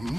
Hmm?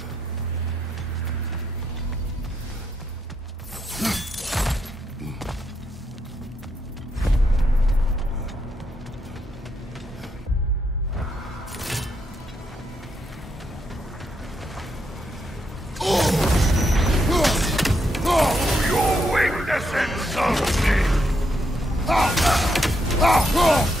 Spare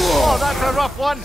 Oh, that's a rough one.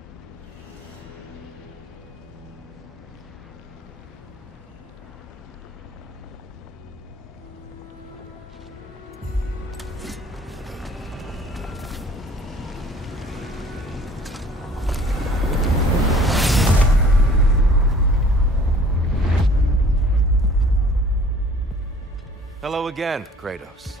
Hello again, Kratos.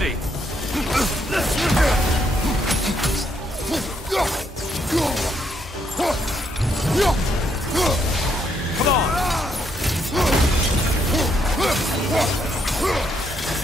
Ready. Come on.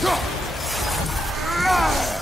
Don't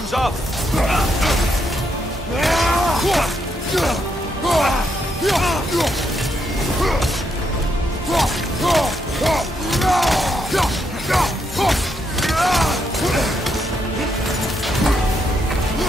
Arms up.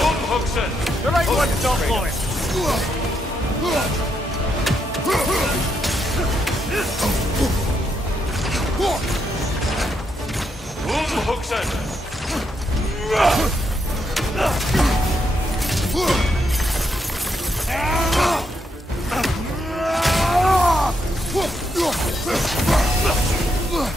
Umhuxen. The right one, don't blow it.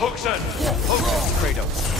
Umhuxen. Umhuxen. Kratos.